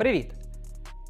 Привіт!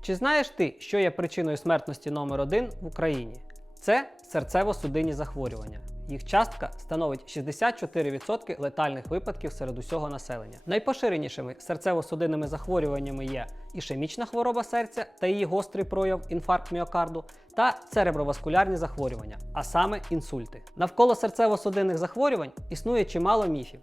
Чи знаєш ти, що є причиною смертності номер 1 в Україні? Це серцево-судинні захворювання. Їх частка становить 64% летальних випадків серед усього населення. Найпоширенішими серцево-судинними захворюваннями є ішемічна хвороба серця та її гострий прояв інфаркт міокарду та цереброваскулярні захворювання, а саме інсульти. Навколо серцево-судинних захворювань існує чимало міфів.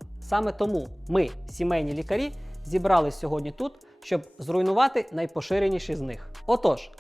Саме тому ми, сімейні лікарі, зібрались сьогодні тут, щоб зруйнувати найпоширеніші з них. Отож,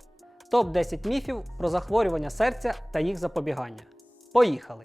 топ-10 міфів про захворювання серця та їх запобігання. Поїхали!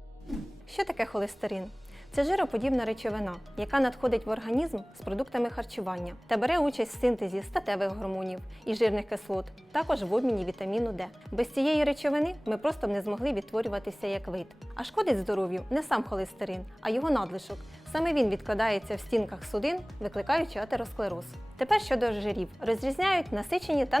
Що таке холестерин? Це жироподібна речовина, яка надходить в організм з продуктами харчування та бере участь в синтезі статевих гормонів і жирних кислот, також в обміні вітаміну Д. Без цієї речовини ми просто б не змогли відтворюватися як вид. А шкодить здоров'ю не сам холестерин, а його надлишок. Саме він відкладається в стінках судин, викликаючи атеросклероз. Тепер щодо жирів розрізняють насичені та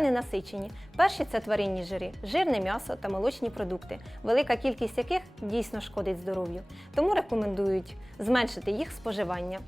ненасичені. Перші це тваринні жири, жирне м'ясо та молочні продукти, велика кількість яких дійсно шкодить здоров'ю. Тому рекомендують зменшити їх споживання.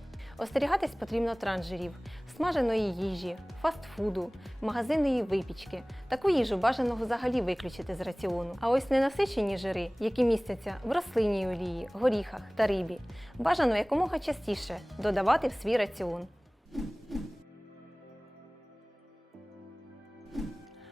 Остерігатись потрібно транжирів, смаженої їжі, фастфуду, магазинної випічки. Таку їжу бажано взагалі виключити з раціону. А ось ненасичені жири, які містяться в рослинній олії, горіхах та рибі, бажано якомога частіше додавати в свій раціон.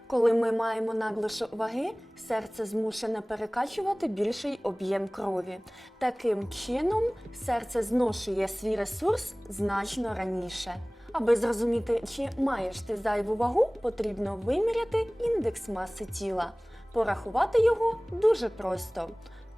Коли ми маємо надлишок ваги, серце змушене перекачувати більший об'єм крові. Таким чином, серце зношує свій ресурс значно раніше. Аби зрозуміти, чи маєш ти зайву вагу, потрібно виміряти індекс маси тіла. Порахувати його дуже просто.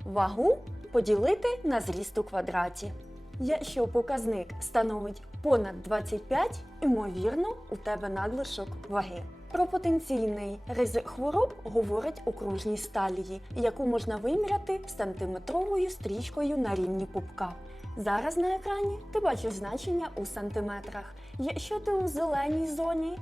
Вагу поділити на зріст у квадраті. Якщо показник становить понад 25, ймовірно, у тебе надлишок ваги. Про потенційний ризик хвороб говорить окружність талії, яку можна виміряти сантиметровою стрічкою на рівні пупка. Зараз на екрані ти бачиш значення у сантиметрах. Якщо ти у зеленій зоні,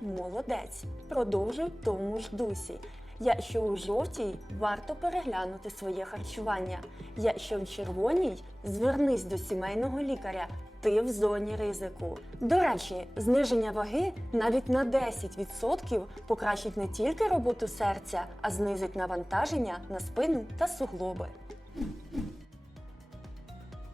молодець. Продовжуй тому ж дусі. Якщо у жовтій, варто переглянути своє харчування. Якщо в червоній, звернись до сімейного лікаря. Ти в зоні ризику. До речі, зниження ваги навіть на 10% покращить не тільки роботу серця, а знизить навантаження на спину та суглоби.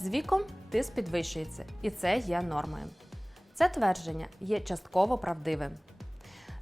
З віком тиск підвищується, і це є нормою. Це твердження є частково правдивим.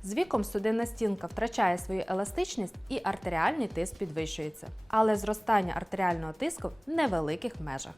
З віком судинна стінка втрачає свою еластичність і артеріальний тиск підвищується, але зростання артеріального тиску в невеликих межах.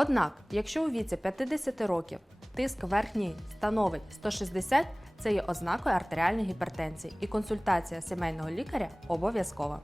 Однак, якщо у віці 50 років тиск верхній становить 160, це є ознакою артеріальної гіпертензії і консультація сімейного лікаря обов'язкова.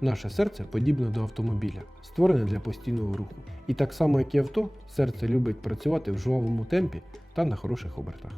Наше серце подібне до автомобіля, створене для постійного руху. І так само, як і авто, серце любить працювати в жвавому темпі та на хороших обертах.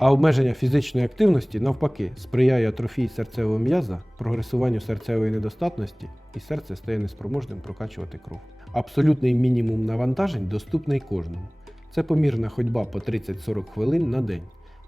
А обмеження фізичної активності, навпаки, сприяє атрофії серцевого м'яза, прогресуванню серцевої недостатності, і серце стає неспроможним прокачувати кров. Абсолютний мінімум навантажень доступний кожному. Це помірна ходьба по 30-40 хвилин на день.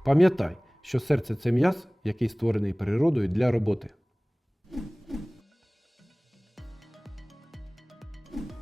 Пам'ятай, що серце це м'яз, який створений природою для роботи.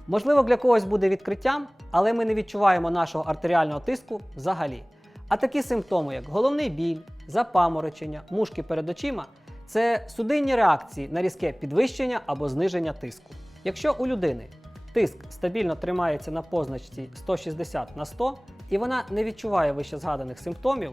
Можливо, для когось буде відкриттям, але ми не відчуваємо нашого артеріального тиску взагалі. А такі симптоми, як головний біль, запаморочення, мушки перед очима це судинні реакції на різке підвищення або зниження тиску. Якщо у людини тиск стабільно тримається на позначці 160 на 100 і вона не відчуває вище згаданих симптомів,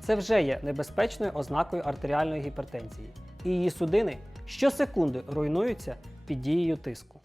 це вже є небезпечною ознакою артеріальної гіпертензії. І її судини щосекунди руйнуються під дією тиску.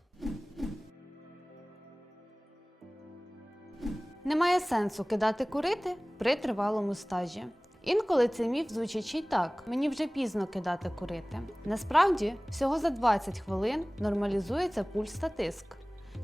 Немає сенсу кидати курити при тривалому стажі. Інколи цей міф звучить ще й так: мені вже пізно кидати курити. Насправді, всього за 20 хвилин нормалізується пульс та тиск.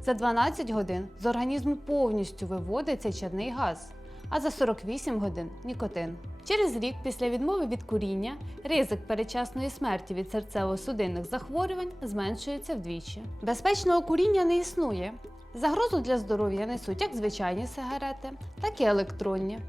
За 12 годин з організму повністю виводиться чадний газ, а за 48 годин нікотин. Через рік після відмови від куріння ризик передчасної смерті від серцево-судинних захворювань зменшується вдвічі. Безпечного куріння не існує. Загрозу для здоров'я несуть як звичайні сигарети, так і електронні.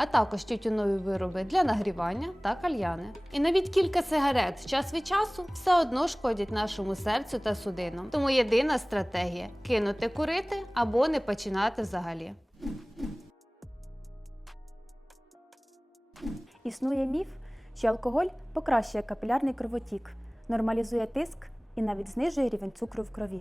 а також тютюнові вироби для нагрівання та кальяни. І навіть кілька сигарет час від часу все одно шкодять нашому серцю та судинам. Тому єдина стратегія кинути курити або не починати взагалі. Існує міф, що алкоголь покращує капілярний кровотік, нормалізує тиск і навіть знижує рівень цукру в крові.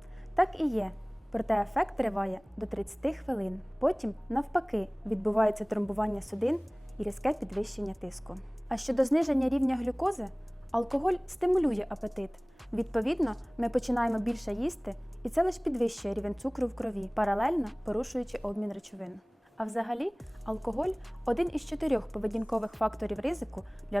Так і є, проте ефект триває до 30 хвилин. Потім, навпаки, відбувається тромбування судин і різке підвищення тиску. А щодо зниження рівня глюкози, алкоголь стимулює апетит. Відповідно, ми починаємо більше їсти, і це лише підвищує рівень цукру в крові, паралельно порушуючи обмін речовин. А взагалі, алкоголь один із чотирьох поведінкових факторів ризику для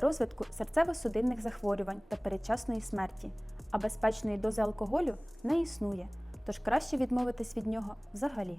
розвитку серцево-судинних захворювань та передчасної смерті, а безпечної дози алкоголю не існує, тож краще відмовитись від нього взагалі.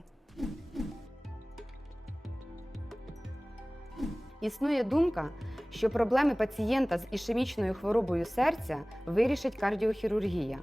Існує думка, що проблеми пацієнта з ішемічною хворобою серця вирішить кардіохірургія.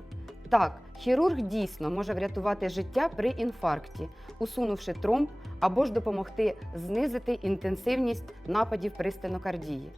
Так, хірург дійсно може врятувати життя при інфаркті, усунувши тромб або ж допомогти знизити інтенсивність нападів при стенокардії.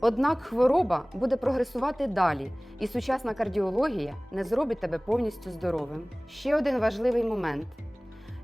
Однак хвороба буде прогресувати далі, і сучасна кардіологія не зробить тебе повністю здоровим. Ще один важливий момент: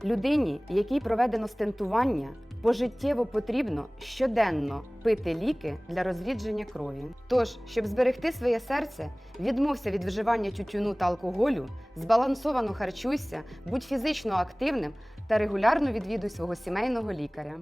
людині, якій проведено стентування, пожиттєво потрібно щоденно пити ліки для розрідження крові. Тож, щоб зберегти своє серце, відмовся від вживання тютюну та алкоголю, збалансовано харчуйся, будь фізично активним та регулярно відвідуй свого сімейного лікаря.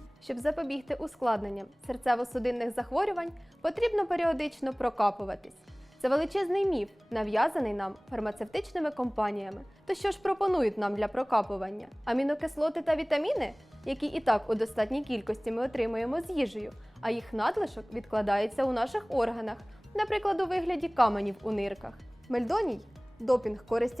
Щоб запобігти ускладненням серцево-судинних захворювань, потрібно періодично прокапуватись. Це величезний міф, нав'язаний нам фармацевтичними компаніями. То що ж пропонують нам для прокапування? Амінокислоти та вітаміни, які і так у достатній кількості ми отримуємо з їжею, а їх надлишок відкладається у наших органах, наприклад, у вигляді каменів у нирках. Мельдоній допінг, користь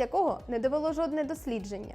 якого не довело жодне дослідження.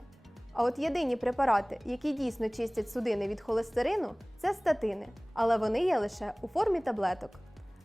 А от єдині препарати, які дійсно чистять судини від холестерину, це статини, але вони є лише у формі таблеток.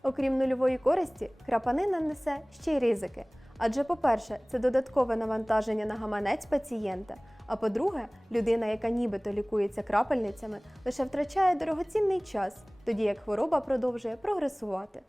Окрім нульової користі, крапанина несе ще й ризики. Адже, по-перше, це додаткове навантаження на гаманець пацієнта. А по-друге, людина, яка нібито лікується крапельницями, лише втрачає дорогоцінний час, тоді як хвороба продовжує прогресувати.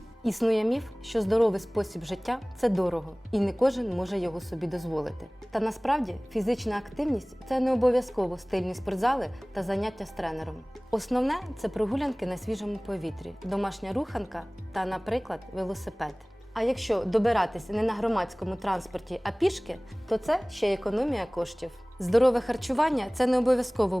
Існує міф, що здоровий спосіб життя це дорого, і не кожен може його собі дозволити. Та насправді фізична активність це не обов'язково стильні спортзали та заняття з тренером. Основне це прогулянки на свіжому повітрі, домашня руханка та, наприклад, велосипед. А якщо добиратись не на громадському транспорті, а пішки, то це ще економія коштів. Здорове харчування це не обов'язково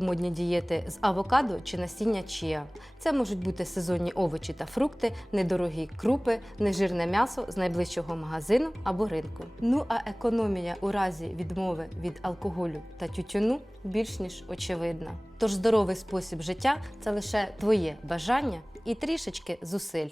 модні дієти з авокадо чи насіння чіа. Це можуть бути сезонні овочі та фрукти, недорогі крупи, нежирне м'ясо з найближчого магазину або ринку. Ну а економія у разі відмови від алкоголю та тютюну більш ніж очевидна. Тож здоровий спосіб життя це лише твоє бажання і трішечки зусиль.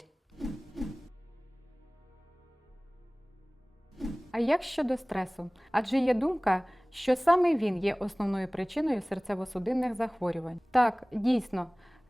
А як щодо стресу? Адже є думка, що саме він є основною причиною серцево-судинних захворювань. Так, дійсно,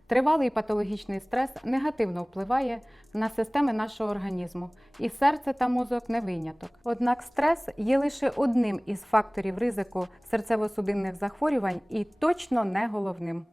тривалий патологічний стрес негативно впливає на системи нашого організму, і серце та мозок не виняток. Однак стрес є лише одним із факторів ризику серцево-судинних захворювань і точно не головним.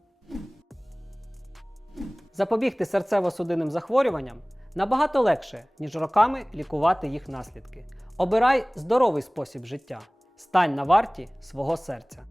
Запобігти серцево-судинним захворюванням набагато легше, ніж роками лікувати їх наслідки. Обирай здоровий спосіб життя. Стань на варті свого серця.